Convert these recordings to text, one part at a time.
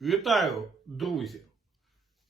Вітаю, друзі.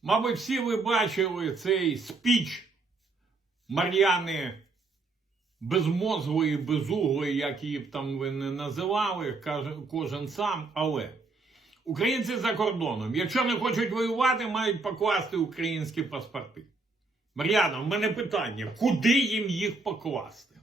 Мабуть, всі ви бачили цей спіч Мар'яни безмозглої, безуглої, як її б там ви не називали, кожен сам. Але українці за кордоном, якщо не хочуть воювати, мають покласти українські паспорти. Мар'яна, в мене питання: куди їм їх покласти?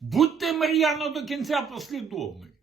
Будьте Мар'яно до кінця послідовний.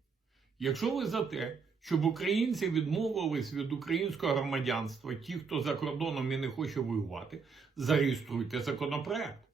Якщо ви за те, щоб українці відмовились від українського громадянства, ті, хто за кордоном і не хоче воювати, зареєструйте законопроект.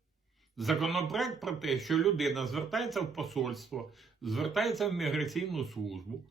Законопроект про те, що людина звертається в посольство, звертається в міграційну службу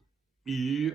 і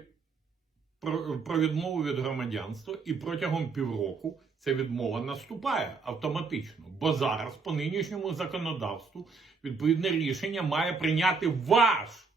про, відмову від громадянства, і протягом півроку ця відмова наступає автоматично. Бо зараз, по нинішньому законодавству, відповідне рішення має прийняти ваш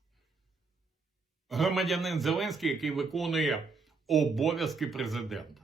громадянин Зеленський, який виконує обов'язки президента.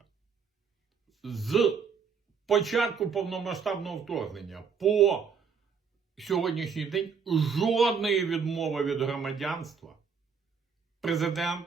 З початку повномасштабного вторгнення по сьогоднішній день жодної відмови від громадянства президент,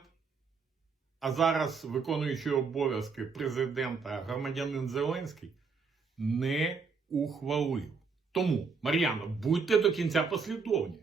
а зараз виконуючий обов'язки президента громадянин Зеленський, не ухвалив. Тому, Мар'яно, будьте до кінця послідовні.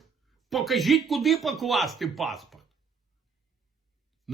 Покажіть, куди покласти паспорт.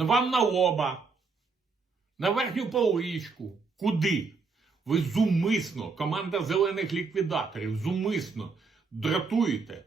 Вам на лоба, на верхню поличку. Куди? Ви зумисно, команда зелених ліквідаторів, зумисно дратуєте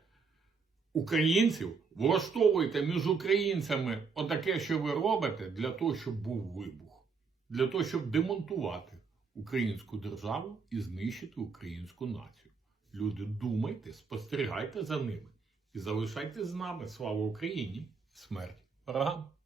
українців, влаштовуєте між українцями отаке, що ви робите, для того, щоб був вибух, для того, щоб демонтувати українську державу і знищити українську націю. Люди, думайте, спостерігайте за ними і залишайтесь з нами. Слава Україні! Смерть ворогам!